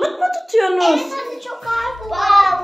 Balık mı tutuyorsunuz? hadi çok ağır bu.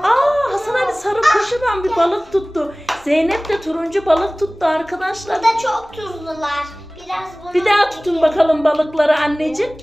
Aa Hasan Ali sarı kocaman bir balık tuttu. Zeynep de turuncu balık tuttu arkadaşlar. Bu da çok tuzlular. Biraz bunu Bir daha tutun bakalım balıkları anneciğim.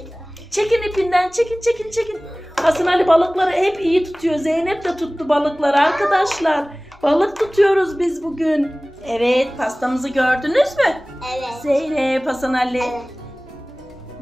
Çekin ipinden çekin çekin çekin. Hasan Ali balıkları hep iyi tutuyor. Zeynep de tuttu balıkları arkadaşlar. Balık tutuyoruz biz bugün. Evet pastamızı gördünüz mü? Evet. Zeynep, Hasan Ali. Evet.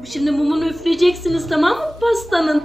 Şimdi mumunu üfleyeceksiniz tamam mı pastanın?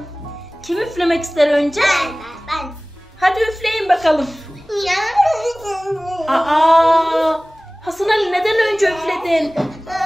Kim üflemek ister önce? Ben, ben. Hadi üfleyin bakalım. Aa, Hasan Ali neden önce üfledin?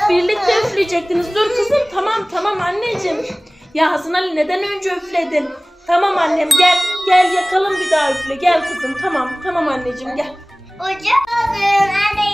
Birlikte üfleyecektiniz. Dur kızım tamam tamam anneciğim. Ya Hasan Ali neden önce üfledin? Tamam annem gel gel yakalım bir daha üfle. Gel kızım tamam tamam anneciğim gel. Ucu oldum, anne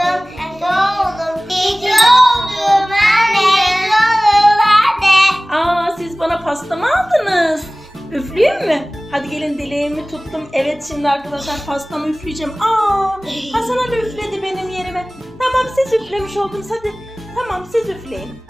oldum, oldum, iyi oldum, anne oldum, anne. Aa bana pasta mı aldınız? Üfleyeyim mi? Hadi gelin dileğimi tuttum. Evet şimdi arkadaşlar pastamı üfleyeceğim. Aa Hasan Ali üfledi benim yerime. Tamam siz üflemiş oldunuz hadi. Tamam siz üfleyin.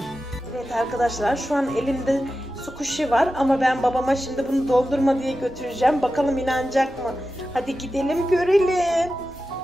Evet arkadaşlar şu an elimde su kuşu var ama ben babama şimdi bunu doldurma diye götüreceğim. Bakalım inanacak mı? Hadi gidelim görelim.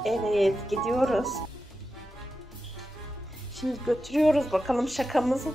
Evet gidiyoruz. Şimdi götürüyoruz bakalım şakamızı.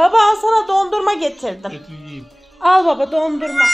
Baba al sana dondurma getirdim. Getireyim. Al baba dondurma.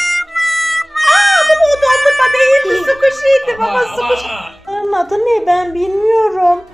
Aa baba o dondurma değildi su kuşuydu baba su kuşu. Bunların adı ne ben bilmiyorum.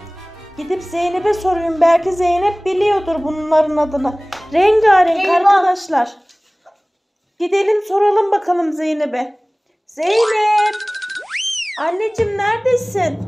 Gidip Zeynep'e sorayım belki Zeynep biliyordur bunların adını. Rengarenk Eyvah. arkadaşlar. Gidelim soralım bakalım Zeynep'e. Zeynep. Anneciğim neredesin?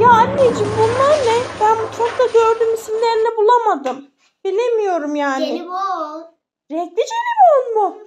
Ya anneciğim bunlar ne? Ben mutfakta gördüğüm isimlerini bulamadım. Bilemiyorum yani. Jelibon. Renkli jelibon mu?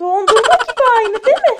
Dondurma gibi aynı değil mi?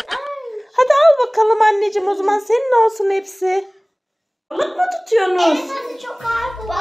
Hadi al bakalım anneciğim o zaman senin olsun hepsi. Balık mı tutuyorsunuz? hadi çok ağır bu.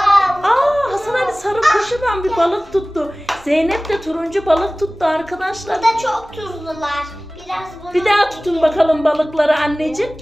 Aa Hasan Ali sarı kocaman bir balık tuttu. Zeynep de turuncu balık tuttu arkadaşlar. Bu da çok tuzlular. Biraz bunu Bir daha tutun bakalım balıkları anneciğim.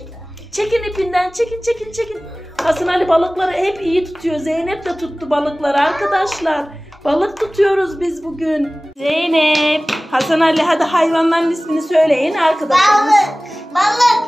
Çekin ipinden çekin çekin çekin. Hasan Ali balıkları hep iyi tutuyor. Zeynep de tuttu balıkları arkadaşlar. Balık tutuyoruz biz bugün. Zeynep, Hasan Ali hadi hayvanların ismini söyleyin arkadaşlarımız. Balık, balık,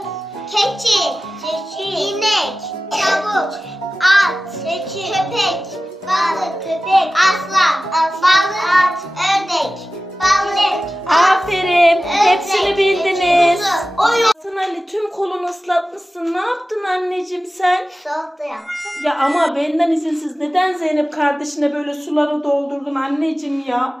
Ama benden izinsiz neden Zeynep kardeşine böyle suları doldurdun anneciğim ya?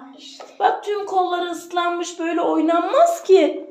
Bak tüm kolları ıslanmış böyle oynanmaz ki.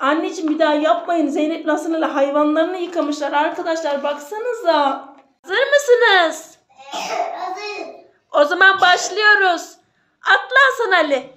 Anneciğim bir daha yapmayın. Zeynep Hasan Ali hayvanlarını yıkamışlar. Arkadaşlar baksanıza. Hazır mısınız? Hazır. O zaman başlıyoruz. Atla Hasan Ali.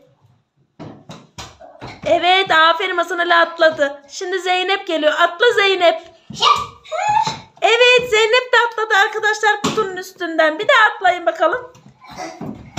Evet aferin Hasan Ali atladı. Şimdi Zeynep geliyor. Atla Zeynep. Evet Zeynep de atladı arkadaşlar kutunun üstünden. Bir de atlayın bakalım.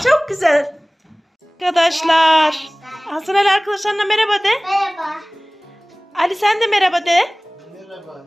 Çok güzel. Arkadaşlar. Hasan Ali arkadaşlarına merhaba de. Merhaba. Ali sen de merhaba de. Merhaba.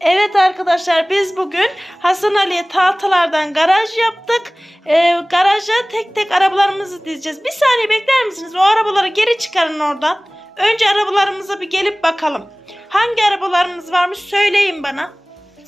Evet arkadaşlar biz bugün Hasan Ali'ye tahtalardan garaj yaptık. Ee, garaja tek tek arabalarımızı dizeceğiz. Bir saniye bekler misiniz? O arabaları geri çıkarın oradan. Önce arabalarımıza bir gelip bakalım. Hangi arabalarımız varmış söyleyin bana.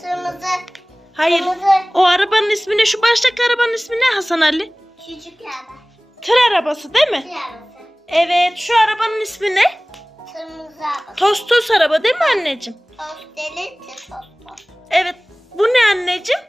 Kırmızı, Hayır. Kırmızı. O arabanın ismi ne? Şu baştaki arabanın ismi ne Hasan Ali? küçük araba, Tır arabası değil mi? bir arabası, Evet. Şu arabanın ismi ne? kırmızı araba, Tostos araba değil mi anneciğim? tosteli, tost. Evet. Bu ne anneciğim?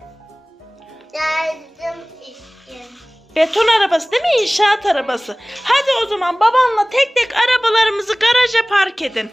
Yardım istiyorum. Beton arabası değil mi? İnşaat arabası. Hadi o zaman babanla tek tek arabalarımızı garaja park edin.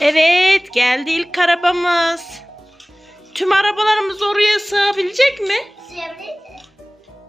Evet geldi ilk arabamız. Tüm arabalarımız oraya sığabilecek mi?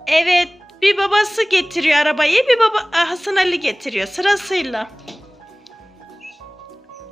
Evet bir babası getiriyor arabayı bir baba Ah, Hasan Ali getiriyor sırasıyla.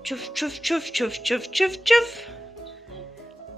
Çuf çuf çuf çuf çuf çuf çuf.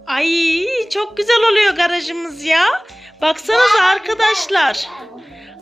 Ay çok güzel oluyor garajımız ya. Baksanıza arkadaşlar.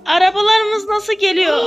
Arabalarımız nasıl geliyor?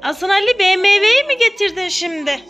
Hasan Ali BMW'yi mi getirdin şimdi?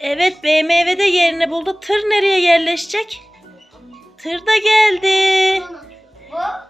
Evet BMW de yerini buldu. Tır nereye yerleşecek? Tır da geldi.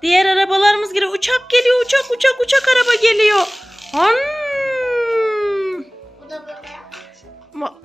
Diğer arabalarımız geliyor. Uçak geliyor. Uçak uçak uçak araba geliyor. Hmm.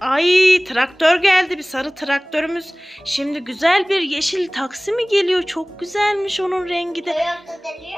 Ay traktör geldi. Bir sarı traktörümüz. Şimdi güzel bir yeşil taksi mi geliyor? Çok güzelmiş onun rengi de.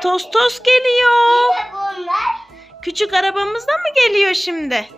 Tostos tos geliyor. Küçük arabamız da mı geliyor şimdi?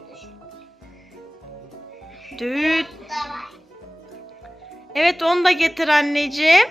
Düt. Evet onu da getir anneciğim.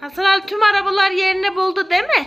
Hasan Ali tüm arabalar yerini buldu değil mi?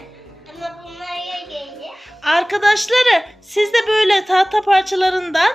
Ama bunlar ya geliyor. Arkadaşları siz de böyle tahta parçalarından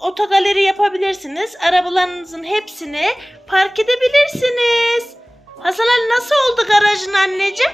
otogaleri yapabilirsiniz. Arabalarınızın hepsini park edebilirsiniz. Hasan Ali nasıl oldu garajın anneciğim?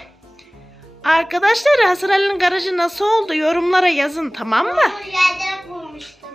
Arkadaşlar Hasan Ali'nin garajı nasıl oldu yorumlara yazın tamam mı? Bunu yerde bulmuştum.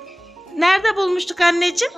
Nerede bulmuştuk anneciğim?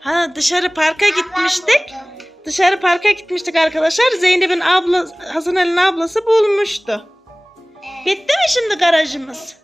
Ha dışarı parka gitmiştik. Dışarı parka gitmiştik arkadaşlar. Zeynep'in abla Hasan Ali'nin ablası bulmuştu. Bitti mi şimdi garajımız?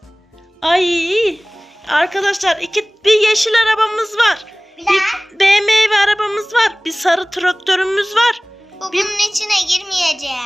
Ay arkadaşlar iki bir yeşil arabamız var. Bir. BMW arabamız var. Bir sarı traktörümüz var. Bu bunun içine girmeyeceğim.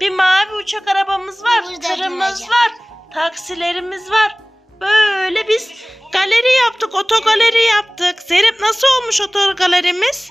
Bir mavi uçak arabamız var. Burada Tırımız var. Taksilerimiz var. Böyle biz galeri yaptık. Otogaleri yaptık. Zeynep nasıl olmuş otogalerimiz?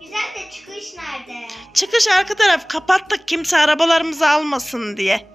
Güzel de çıkış nerede? Çıkış arka taraf kapattık kimse arabalarımızı almasın diye.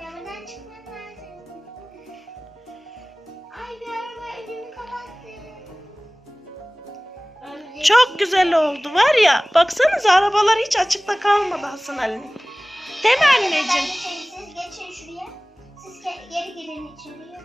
Camiden çıkmak lazım. Ay bir araba önümü kapattı. Çok güzel oldu var ya. Baksanıza arabalar hiç açıkta kalmadı Hasan Ali'nin. Değil mi anneciğim? Siz geçin şuraya. Siz ge- geri girin içeriye.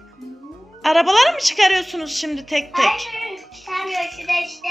Arabaları mı çıkarıyorsunuz şimdi tek tek? Hayır çıkarmıyor şurada işte.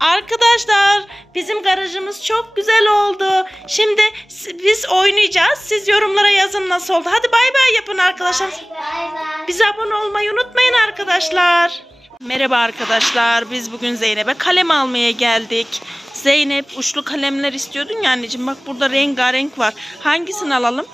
Arkadaşlar bizim garajımız çok güzel oldu. Şimdi s- biz oynayacağız. Siz yorumlara yazın nasıl oldu. Hadi bay bay yapın arkadaşlar. Bay bay. Bize abone olmayı unutmayın arkadaşlar. Merhaba arkadaşlar. Biz bugün Zeynep'e kalem almaya geldik. Zeynep uçlu kalemler istiyordun ya anneciğim. Bak burada rengarenk var. Hangisini alalım?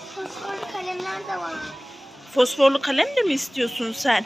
Fosforlu kalem de mi istiyorsun sen?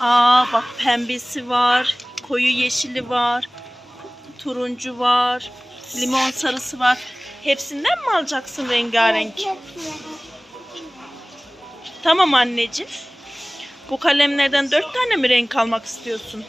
Aa bak pembesi var. Koyu yeşili var. Turuncu var. Limon sarısı var. Hepsinden mi alacaksın rengarenk? Tamam anneciğim. Bu kalemlerden dört tane mi renk almak istiyorsun?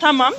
Tamam.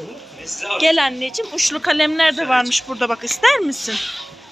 Gel anneciğim. Uçlu kalemler de varmış burada bak ister misin?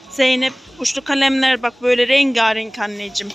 Zeynep uçlu kalemler bak böyle rengarenk anneciğim.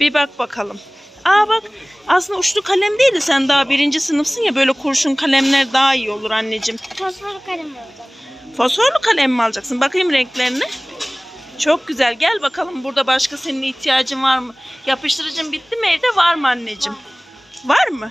Bir bak bakalım. Aa bak aslında uçlu kalem değil de sen daha birinci sınıfsın ya böyle kurşun kalemler daha iyi olur anneciğim. Fosforlu kalem oldu. Fosforlu kalem mi alacaksın? Bakayım renklerini. Çok güzel. Gel bakalım burada başka senin ihtiyacın var mı? Yapıştırıcın bitti mi evde? Var mı anneciğim? Var mı?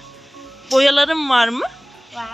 Boyaların var mı? Var.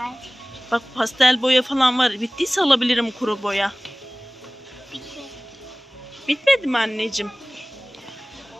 Bak pastel boya falan var. Bittiyse alabilirim kuru boya. Bitti. Bitmedi mi anneciğim?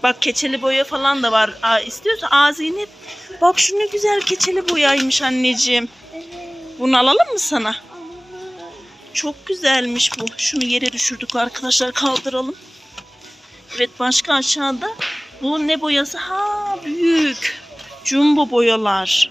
Bak keçeli boya falan da var. Aa, istiyorsan Aa. Bak şu ne güzel keçeli boyaymış anneciğim. Bunu alalım mı sana? Çok güzelmiş bu. Şunu yere düşürdük arkadaşlar kaldıralım. Evet başka aşağıda. Bu ne boyası? Ha büyük. Jumbo boyalar.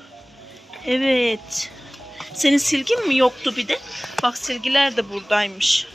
Evet. Senin silgin mi yoktu bir de? Bak silgiler de buradaymış.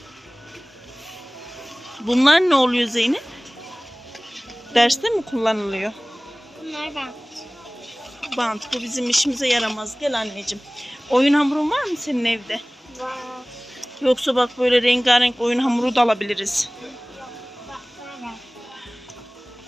Bunlar ne oluyor Zeynep? Derste mi kullanılıyor? Bunlar ben. Bant bu bizim işimize yaramaz. Gel anneciğim. Oyun hamurun var mı senin evde? Var. Yoksa bak böyle rengarenk oyun hamuru da alabiliriz.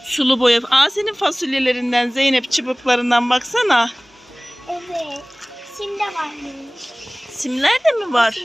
Sulu boya. Aa senin fasulyelerinden Zeynep çıbıklarından baksana. Evet. Sim de var. Simler de mi var?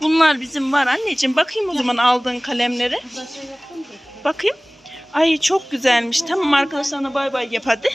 Bunlar bizim var anneciğim. Bakayım o zaman aldığın kalemleri. Bakayım. Ay çok güzelmiş. Tamam arkadaşlarına bay bay yap hadi.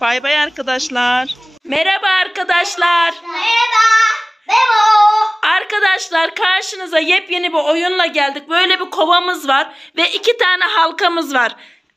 Bay bay arkadaşlar. Merhaba arkadaşlar. Merhaba. Merhaba. Arkadaşlar karşınıza yepyeni bir oyunla geldik. Böyle bir kovamız var ve iki tane halkamız var.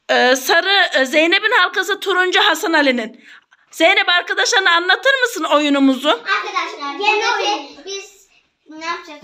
Ee, sarı e, Zeynep'in halkası turuncu Hasan Ali'nin. Zeynep arkadaşlarına anlatır mısın oyunumuzu? Arkadaşlar buradaki biz ne yapacağız?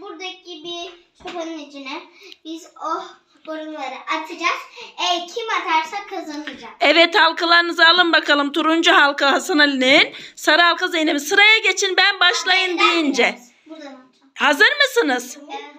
Buradaki bir sopanın içine biz o boruları atacağız. E, kim atarsa kazanacak. Evet halkalarınızı alın bakalım. Turuncu halka Hasan Ali'nin, sarı halka Zeynep'in. Sıraya geçin ben başlayın deyince. Buradan atacağım. Hazır mısınız? Evet.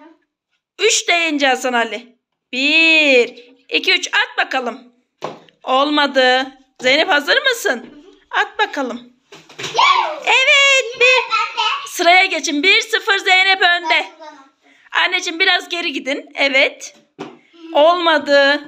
Üç deyince Hasan Ali. Bir, iki, üç at bakalım. Olmadı. Zeynep hazır mısın? At bakalım. Evet. Bir. Sıraya geçin. 1-0 Zeynep önde. Anneciğim biraz geri gidin. Evet. Olmadı.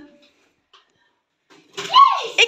2-0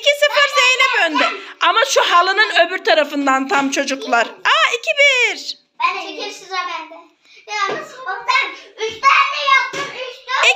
Zeynep önde. Ama şu halının öbür tarafından tam çocuklar. Aa 2-1. Ben de çekil sıra bende. Ya nasıl baktan? Üç tane yaptım. Üç tane.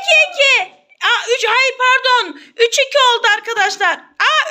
2-2. Aa 3 hayır pardon. 3-2 oldu arkadaşlar. Aa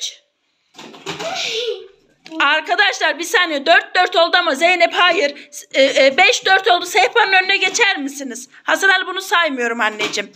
3-3. Arkadaşlar bir saniye 4-4 oldu ama Zeynep hayır. 5-4 oldu. Sehpanın önüne geçer misiniz? Hasan Ali bunu saymıyorum anneciğim.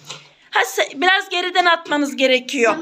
Ha, se- biraz geriden atmanız gerekiyor.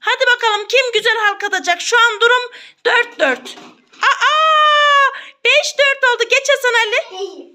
Hadi bakalım kim güzel halk atacak? Şu an durum 4-4. Aa 5-4 oldu. Geç Hasan Ali.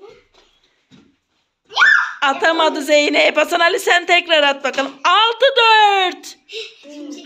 Atamadı Zeynep. Hasan Ali sen tekrar at bakalım. 6-4.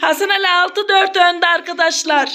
Hasan Ali 6-4 önde arkadaşlar.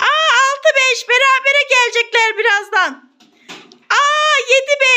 Aa 6-5 berabere gelecekler birazdan. Aa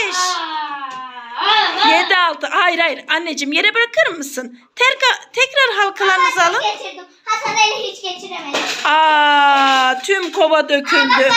7-5. 7-6. Hayır hayır anneciğim yere bırakır mısın? Terka, tekrar halkalarınızı alın. Geçirdim. Hasan eli hiç geçiremedim. Aa tüm kova döküldü.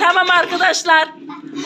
Tamam arkadaşlar.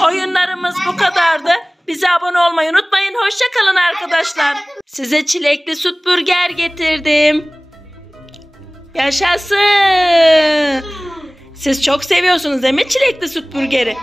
Oyunlarımız bu kadardı. Bize abone olmayı unutmayın. Hoşça kalın arkadaşlar. Size çilekli süt burger getirdim. Yaşasın. Siz çok seviyorsunuz değil mi çilekli süt burgeri?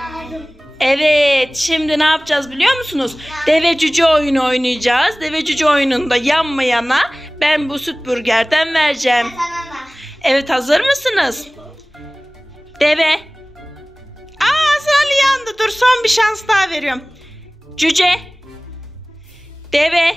Evet, şimdi ne yapacağız biliyor musunuz? Deve cüce oyunu oynayacağız. Deve cüce oyununda yanmayana ben bu süt burgerden vereceğim. Evet, hazır mısınız? Deve. Aa, Azrail yandı. Dur son bir şans daha veriyorum. Cüce. Deve.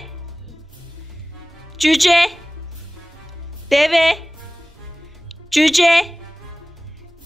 Cüce. Deve. Cüce.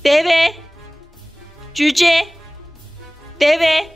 Deve. Cüce. Deve.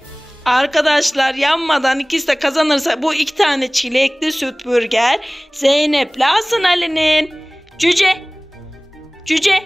Arkadaşlar yanmadan ikisi de kazanırsa bu iki tane çilekli süt burger Zeynep'le Hasan Ali'nin. Cüce. Cüce.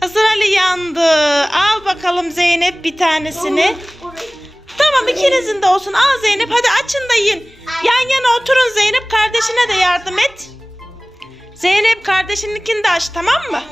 Hasan Ali yandı. Al bakalım Zeynep bir tanesini. Tamam ikinizin de olsun. Al Zeynep hadi açın da yiyin. Yan yana oturun Zeynep. Kardeşine de yardım et. Zeynep kardeşininkini de aç tamam mı?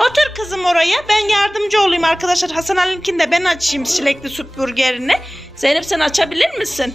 Otur kızım oraya. Ben yardımcı olayım arkadaşlar. Hasan Ali'ninkini de ben açayım çilekli süt. Zeynep sen açabilir misin?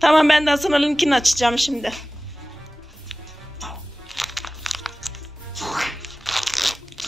Tamam ben de Hasan Ali'ninkini açacağım şimdi.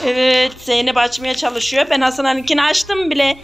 Evet Zeynep açmaya çalışıyor. Ben Hasan Ali'ninkini açtım bile.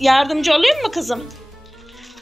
Yardımcı olayım mı kızım?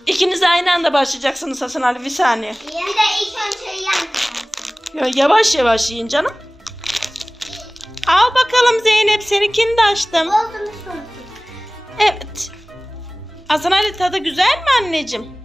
İkiniz aynı anda başlayacaksınız Hasan Ali bir saniye. Bir de ilk önce yan. Ya yavaş yavaş yiyin canım. Al bakalım Zeynep seninkini de açtım. Oldu mu sorun? Evet. Hasan Ali tadı güzel mi anneciğim?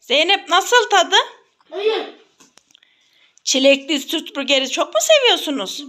Zeynep nasıl tadı? Çilekli süt burgeri çok mu seviyorsunuz?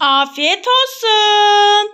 Afiyet olsun.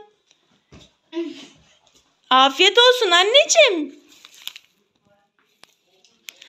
Afiyet olsun anneciğim.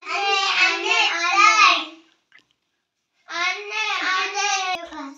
Anne, anne, anne. Anne, anne.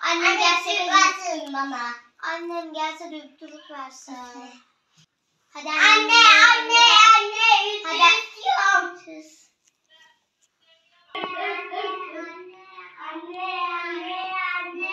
Annem gelse versin bana. Annem gelse de üptürük versin. Hadi anne. Anne, anne, anne. Üptürük istiyorum. Anne, anne, anne,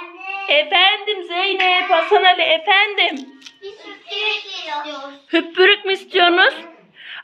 anne. Efendim Zeynep, Hasan Ali efendim. Biz üptürük istiyoruz. Hüppürük mü istiyorsunuz?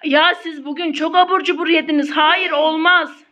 Ya siz bugün çok abur cubur yediniz. Hayır olmaz.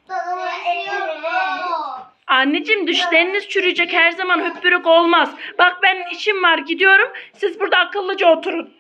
Anneciğim dişleriniz çürüyecek her zaman hüppürük olmaz. Bak ben işim var gidiyorum. Siz burada akıllıca oturun.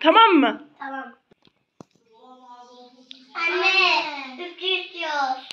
Tamam mı? Tamam. Anne, üptü istiyoruz.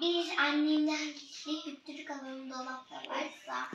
Biz annemden gizli üptürük alalım dolapta varsa.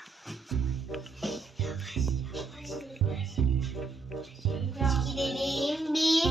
Yavaş gidelim biz.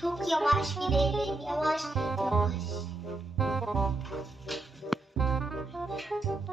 Çok yavaş gidelim. Yavaş, yavaş. İşte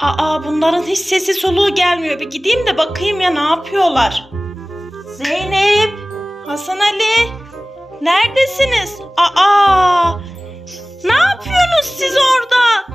Aa bunların hiç sesi soluğu gelmiyor. Bir gideyim de bakayım ya ne yapıyorlar. Zeynep, Hasan Ali, neredesiniz? Aa, ne yapıyorsunuz siz orada?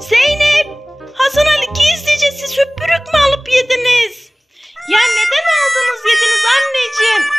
Zeynep, Hasan Ali gizlice siz hüppürük mü alıp yediniz? Ya neden aldınız yediniz anneciğim?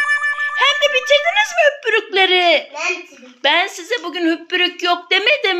Hem de bitirdiniz mi hüppürükleri? Ben Ben size bugün hüppürük yok demedim?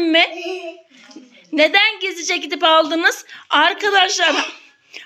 Neden gizlice gidip aldınız? Arkadaşlar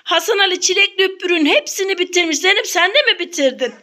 Hasan Ali çilekli üppürün hepsini bitirmiş. Zeynep sen de mi bitirdin?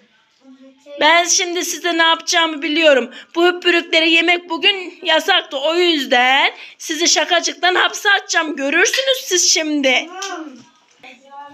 Ben şimdi size ne yapacağımı biliyorum. Bu hüppürükleri yemek bugün yasaktı. O yüzden sizi şakacıktan hapse atacağım. Görürsünüz siz şimdi.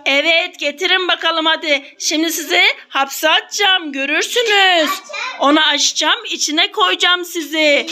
Evet getirin bakalım hadi. Şimdi sizi hapse atacağım. Görürsünüz. Onu açacağım. içine koyacağım sizi.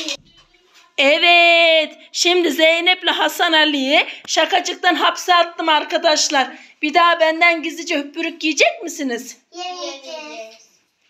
Evet. Şimdi Zeynep'le Hasan Ali'yi şakacıktan hapse attım arkadaşlar. Bir daha benden gizlice hüppürük yiyecek misiniz? Yemeyeceğiz.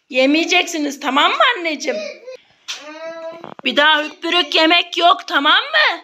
Yemeyeceksiniz tamam mı anneciğim? Bir daha hüppürük yemek yok tamam mı?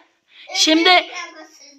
Şimdi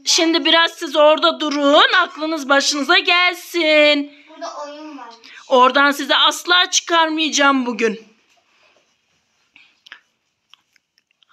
şimdi biraz siz orada durun aklınız başınıza gelsin. Burada oyun var. Oradan size asla çıkarmayacağım bugün.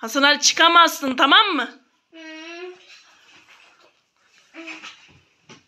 Hasan Ali çıkamazsın tamam mı?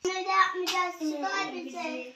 Ne de yapmayacağız? Çıkar bize.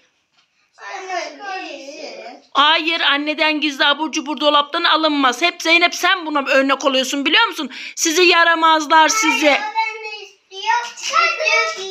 Hayır anneden gizli abur cubur dolaptan alınmaz. Hep Zeynep sen buna örnek oluyorsun biliyor musun? Sizi yaramazlar sizi. Ben de istiyor. Çocuk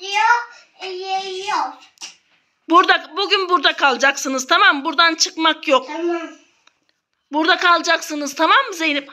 yiyor. Yiyor. Burada bugün burada kalacaksınız tamam mı? Buradan çıkmak yok. Tamam. Burada kalacaksınız tamam mı Zeynep?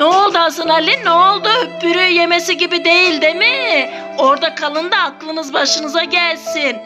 Ne oldu Hasan Ali? Ne oldu? Hüppürüğü yemesi gibi değil değil mi? Orada kalın da aklınız başınıza gelsin.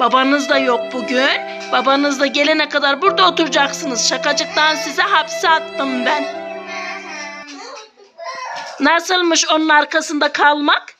Babanız da yok bugün. Babanız da gelene kadar burada oturacaksınız. Şakacıktan size hapse attım ben. Nasılmış onun arkasında kalmak?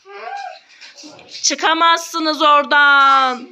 Çıkamazsınız oradan.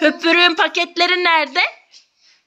Hüppürüğün paketleri nerede?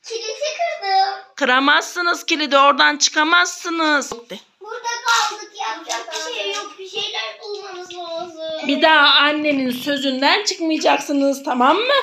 Kiliti kırdım. Kıramazsınız kilidi oradan çıkamazsınız. Burada kaldık. Yapacak bir şey yok. Bir şeyler bulmamız lazım. Bir daha annenin sözünden çıkmayacaksınız tamam mı?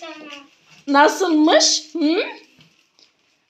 Tamam. Nasılmış? Hı?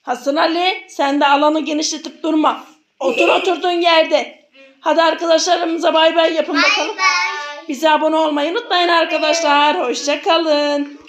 Hasan Ali sen de alanı genişletip durma. Otur oturduğun yerde. Hadi arkadaşlarımıza bay bay yapın bakalım. Bye. Bize abone olmayı unutmayın arkadaşlar. Hoşça kalın.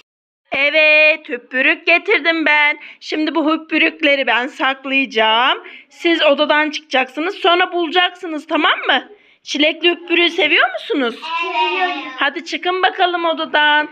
Evet, hüppürük getirdim ben. Şimdi bu hüppürükleri ben saklayacağım. Siz odadan çıkacaksınız, sonra bulacaksınız, tamam mı? Çilekli hüppürüğü seviyor musunuz? Seviyorum. Hadi çıkın bakalım odadan.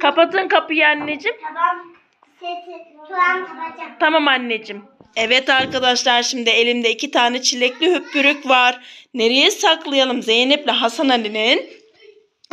Kapatın kapıyı anneciğim. Tamam. Sesi. Kulağım kapatacağım. Tamam anneciğim. Evet arkadaşlar şimdi elimde iki tane çilekli hüppürük var. Nereye saklayalım? Zeynep'le Hasan Ali'nin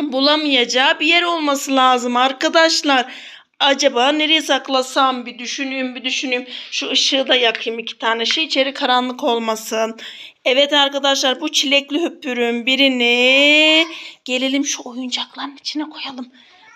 bulamayacağı bir yer olması lazım arkadaşlar. Acaba nereye saklasam bir düşüneyim bir düşüneyim. Şu ışığı da yakayım iki tane şey içeri karanlık olmasın. Evet arkadaşlar bu çilekli hüppürün birini gelelim şu oyuncakların içine koyalım.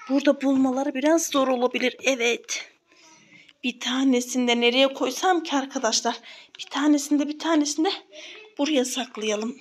Burada bulmaları biraz zor olabilir. Evet. Bir tanesini de nereye koysam ki arkadaşlar? Bir tanesini de bir tanesini de buraya saklayalım.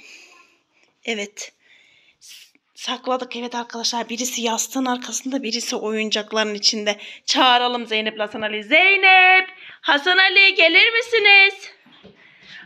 Evet. Sakladık evet arkadaşlar. Birisi yastığın arkasında, birisi oyuncakların içinde. Çağıralım Zeynep Hasan Ali. Zeynep! Hasan Ali gelir misiniz?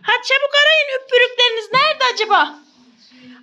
Hadi çabuk arayın hüppürükleriniz. Nerede acaba?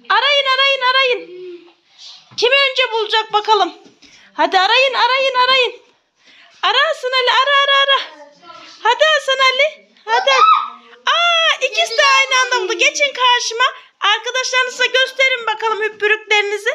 Arayın arayın arayın. Kim önce bulacak bakalım. Hadi arayın arayın arayın. Ara Hasan Ali ara ara ara. Hadi Hasan Ali. Hadi. Aa ikisi de aynı anda buldu. Geçin karşıma. Arkadaşlarınıza gösterin bakalım hüppürüklerinizi.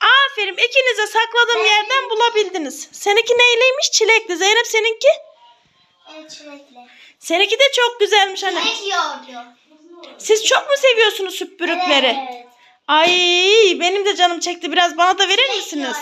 Aferin ikinize sakladığım yerden bulabildiniz. Seninki neyliymiş? Çilekli. Zeynep seninki? Evet çilekli. Seninki de çok güzelmiş anne. Siz çok mu seviyorsunuz hüppürükleri? Evet. Ay benim de canım çekti. Biraz bana da verir misiniz?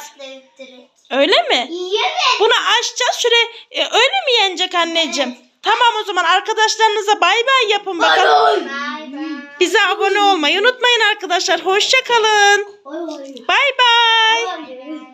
Öyle mi? Yemek. Bunu açacağız. Şuraya e, öyle mi yenecek anneciğim? Tamam o zaman arkadaşlarınıza bay bay yapın bakalım. Bay bay. Bize abone olmayı unutmayın arkadaşlar. Hoşça kalın. Oy oy. Bay bay.